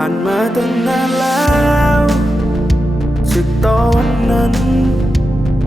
ผ่านมาตั้งนานแล้วจากตอนนั้น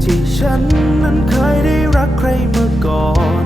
ที่ฉันนั้นเคยได้รักใครมาก่อน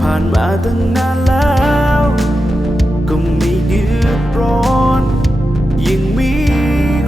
ผ่านมาตั้งนานแล้ว ก็ไม่ยืดร้อนยังมี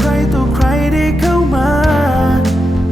ใครตัวใครได้เข้ามา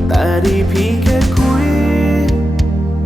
แต่ดีเพียงแค่คุย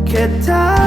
แค่ทัก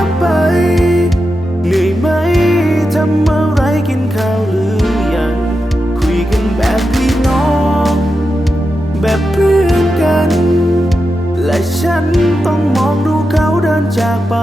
ไป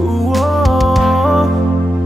อู้โอ้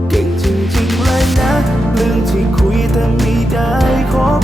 เก่งจริงๆเลยนะ เรื่องที่คุยแต่ไม่ได้คบ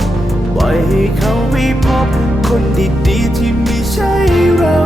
ปล่อยให้เขาไปพบคนดีๆที่ไม่ใช่เรา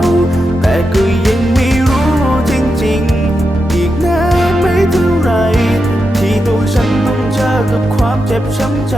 แต่ก็ยังไม่รู้จริงๆ อีกนานไม่เท่าไหรที่ตัวฉันต้องเจอกับความเจ็บช้ำใจ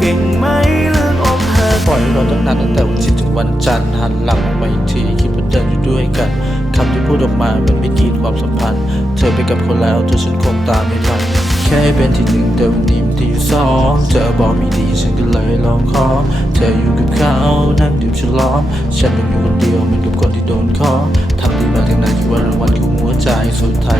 เก่งไหมเรื่องอกหัก ปล่อยเราตั้งนานตั้งแต่วันอาทิตย์ถึงวันจันทร์หันหลังมองมาอีกทีคิดว่าเดินอยู่ด้วยกัน คำที่พูดออกมามันไม่กีดความสัมพันธ์ เธอไปกับคนแล้วตัวฉันคงตามไม่ทันแค่เป็นที่หนึ่งแต่วันนี้มันที่อยู่สองเธอบอกไม่ดีฉันก็เลยลองขอ เธออยู่กับเขานั่งดื่มฉลองฉันต้องอยู่คนเดียวเหมือนกับคนที่โดนขอทำดีมาถึงไหนคิดว่ารางวัลคือหัวใจสุดท้าย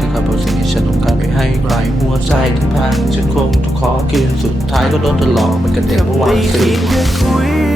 ที่ขับเอาสิ่งที่ฉันต้องการไปให้ใครหัวใจที่พังฉันคงถูกขอคืนสุดท้ายก็โดนทดลองเหมือนกันเด็กเมื่อวานไ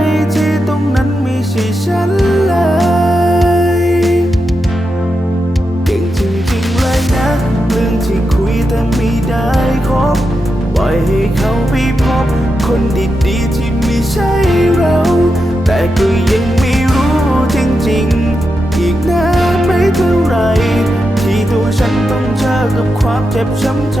ใจ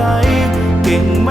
เก่งไหม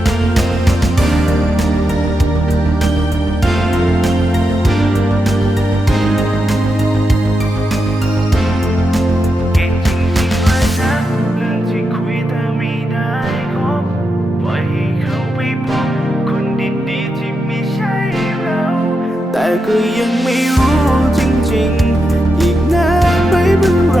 ก็ยังไม่รู้จริงๆ อีกนานไม่เป็นไร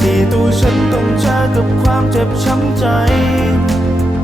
ที่ตัวฉันต้องเจอกับความเจ็บช้ำใจ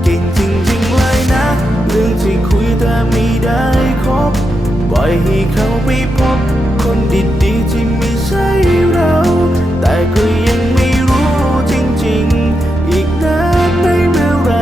เก่งจริงๆเลยนะ เรื่องที่คุยแต่ไม่ได้คบปล่อยให้เขาไปพบ คนดีๆที่ไม่ใช่เรา แต่ก็ยังไม่รู้จริงๆ อีกนานไม่เมื่อไร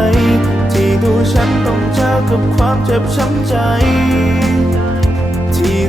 ที่ตัวฉันต้องเจอกับความเจ็บช้ำใจ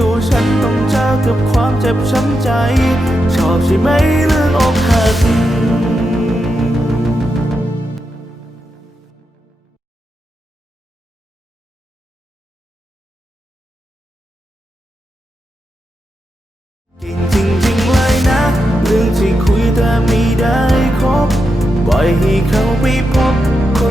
ตัวฉันต้องเจอกับความเจ็บช้ำใจ ชอบใช่ไหมเรื่องอกหัก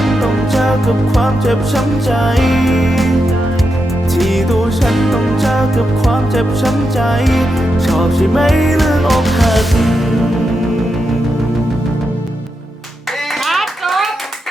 ฉันต้องเจอกับความเจ็บช้ำใจ ที่ตัวฉันต้องเจอกับความเจ็บช้ำใจ ชอบใช่ไหมเรื่องอกหัก